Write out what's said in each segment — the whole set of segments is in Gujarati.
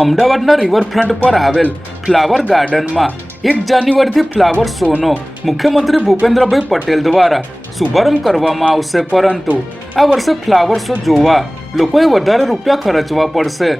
અમદાવાદના રિવરફ્રન્ટ પર આવેલ ફ્લાવર ગાર્ડનમાં એક જાન્યુઆરીથી ફ્લાવર શોનો મુખ્યમંત્રી ભૂપેન્દ્રભાઈ પટેલ દ્વારા શુભારંભ કરવામાં આવશે. પરંતુ આ વર્ષે ફ્લાવર શો જોવા લોકોએ વધારે રૂપિયા ખર્ચવા પડશે.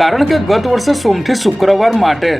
કારણ કે ગત વર્ષે સોમથી શુક્રવાર માટે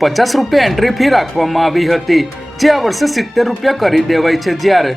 પચાસ રૂપિયા એન્ટ્રી ફી રાખવામાં આવી હતી. જે આ વર્ષે સિત્તેર રૂપિયા કરી દેવાઈ છે જ્યારે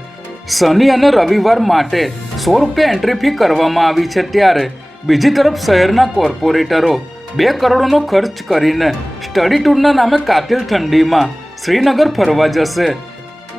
શનિ અને રવિવાર માટે સો રૂપિયા એન્ટ્રી ફી કરવામાં આવી છે ત્યારે બીજી તરફ શહેરના કોર્પોરેટરો બે કરોડનો ખર્ચ કરીને સ્ટડી ટૂરના નામે કાતિલ ઠંડીમાં શ્રીનગર ફરવા જશે,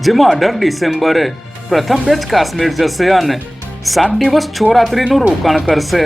જેમાં અઢાર ડિસેમ્બરે પ્રથમ બેચ કાશ્મીર જશે અને સાત દિવસ છ રાત્રિનું રોકાણ કરશે.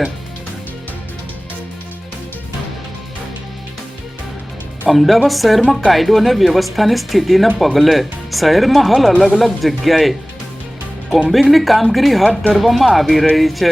અમદાવાદ શહેરમાં કાયદો અને વ્યવસ્થાની સ્થિતિને પગલે શહેરમાં હાલ અલગ અલગ જગ્યાએ કોમ્બિંગની કામગીરી હાથ ધરવામાં આવી રહી છે,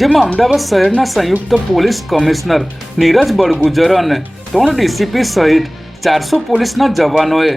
જેમાં અમદાવાદ શહેરના સંયુક્ત પોલીસ કમિશનર નીરજ બળગુજર અને ત્રણ ડીસીપી સહિત ચારસો પોલીસના જવાનોએ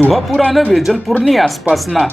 જુહાપુરા અને વેજલપુરની આસપાસના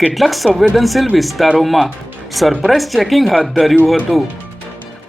કેટલાક સંવેદનશીલ વિસ્તારોમાં સરપ્રાઇઝ ચેકિંગ હાથ ધર્યું હતું.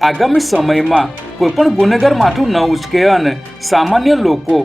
આગામી સમયમાં કોઈપણ ગુનેગાર માથું ન ઉચકે અને સામાન્ય લોકો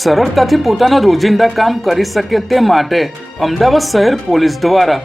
સરળતાથી પોતાના રોજિંદા કામ કરી શકે તે માટે અમદાવાદ શહેર પોલીસ દ્વારા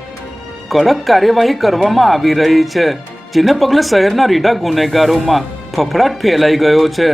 કડક કાર્યવાહી કરવામાં આવી રહી છે, જેને પગલે શહેરના રીઢા ગુનેગારોમાં ફફડાટ ફેલાઈ ગયો છે.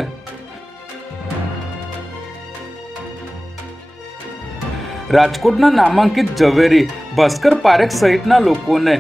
રાજકોટના નામાંકિત ઝવેરી ભાસ્કર પારેખ સહિતના લોકોને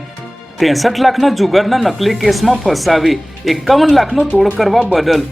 ત્રેસઠ લાખના જુગારના નકલી કેસમાં ફસાવી, એકાવન લાખનો તોડ કરવા બદલ.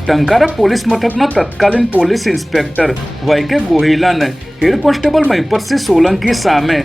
ટંકારા પોલીસ મથકના તત્કાલીન પોલીસ ઇન્સ્પેક્ટર વાયકે ગોહિલાને હેડ કોન્સ્ટેબલ મહિપતસિંહ સોલંકી સામે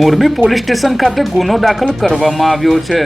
મોરબી પોલીસ સ્ટેશન ખાતે ગુનો દાખલ કરવામાં આવ્યો છે.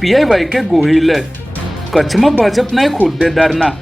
પીઆઈ વાયકે ગોહિલે કચ્છમાં ભાજપના એક હોદ્દેદારના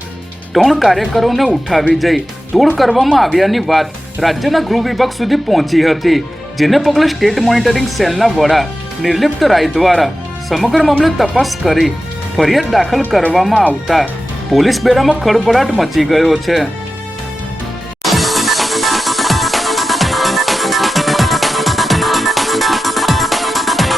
ત્રણ કાર્યકરોને ઉઠાવી જઈ તોડ કરવામાં આવ્યાની વાત રાજ્યના ગૃહ વિભાગ સુધી પહોંચી હતી, જેને પગલે સ્ટેટ મોનિટરિંગ સેલના વડા નિર્લિપ્ત રાય દ્વારા સમગ્ર મામલે તપાસ કરી ફરિયાદ દાખલ કરવામાં આવતા પોલીસ બેડામાં ખળભળાટ મચી ગયો છે.